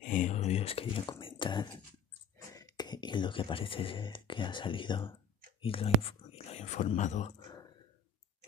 eh, os quería comentar que y lo que parece que ha salido y lo, y ha informado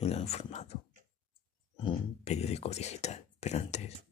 y lo ha informado un periódico digital. Pero antes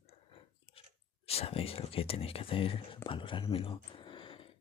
sabéis lo que tenéis que hacer valorármelo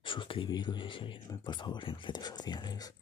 suscribiros y seguirme por favor en redes sociales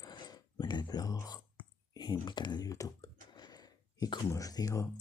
en el blog y en mi canal de youtube. Y como os digo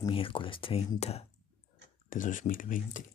miércoles 30 de 2020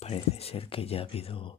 parece ser que ya ha habido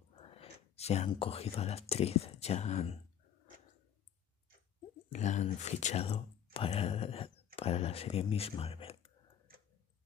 ya han cogido a la actriz ya han la han fichado para, para la serie Miss Marvel.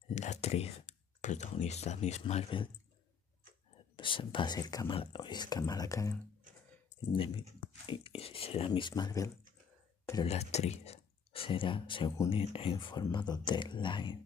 La actriz protagonista Miss Marvel va a ser Kamala, es Kamala Khan y será Miss Marvel pero la actriz será según he informado de Line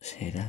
será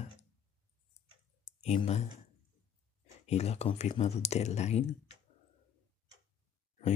Iman y lo ha confirmado Deadline lo,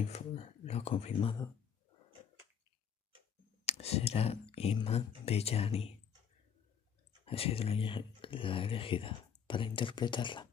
lo ha confirmado será Iman Bellani ha sido la, elegida para interpretarla.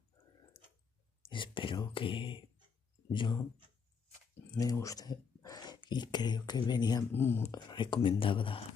Espero que yo me guste y creo que venía recomendada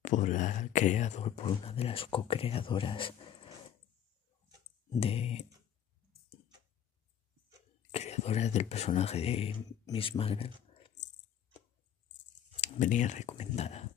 por la creador por una de las co-creadoras de creadora del personaje de Miss Marvel. Venía recomendada.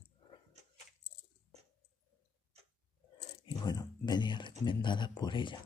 Y bueno venía recomendada por ella.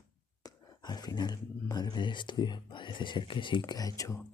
Al final Marvel Studios parece ser que sí que ha hecho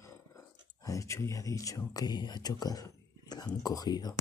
ha hecho y ha dicho que ha hecho caso y la han cogido.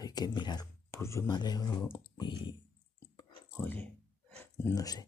Hay que mirar. Pues yo me alegro y oye no sé.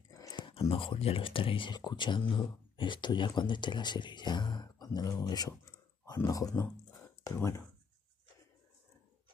A lo mejor ya lo estaréis escuchando esto ya cuando esté la serie, ya cuando lo eso, o a lo mejor no, pero bueno.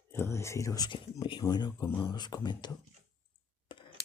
Quiero deciros que, y bueno, como os comento,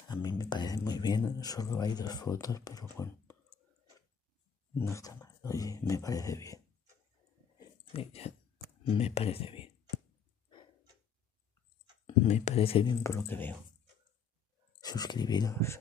a mí me parece muy bien, solo hay dos fotos, pero bueno, no está mal, oye, me parece bien. Eh, me parece bien. Me parece bien por lo que veo. Suscribiros,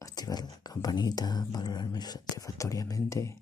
activar la campanita, valorarme satisfactoriamente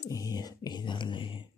y, y darle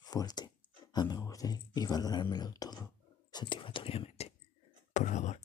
fuerte a me gusta y valorármelo todo satisfactoriamente. Por favor.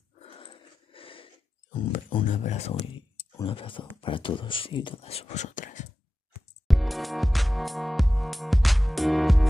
Un, un abrazo y un abrazo para todos y todas vosotras.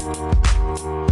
We'll